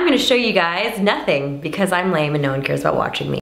I'm gonna show you guys nothing because I'm lame and no one cares about watching me.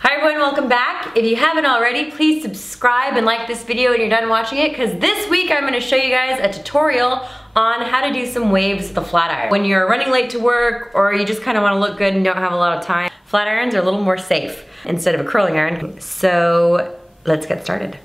Hi everyone, welcome back. If you haven't already, please subscribe and like this video when you're done watching it because this week I'm gonna show you guys a tutorial on how to do some waves with a flat iron. When you're running late to work or you just kind of want to look good and don't have a lot of time, flat irons are a little more safe instead of a curling iron. So let's get started.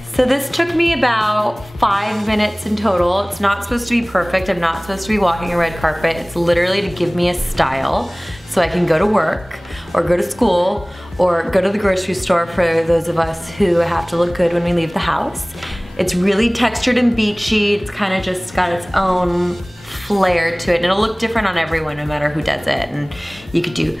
So this took me about five minutes in total. It's not supposed to be perfect. I'm not supposed to be walking a red carpet. It's literally to give me a style so I can go to work or go to school or go to the grocery store for those of us who have to look good when we leave the house. It's really textured and beachy. It's kind of just got its own flair to it and it'll look different on everyone no matter who does it and you could do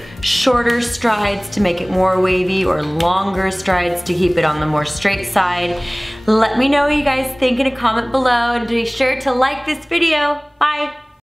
shorter strides to make it more wavy or longer strides to keep it on the more straight side let me know what you guys think in a comment below and be sure to like this video. Bye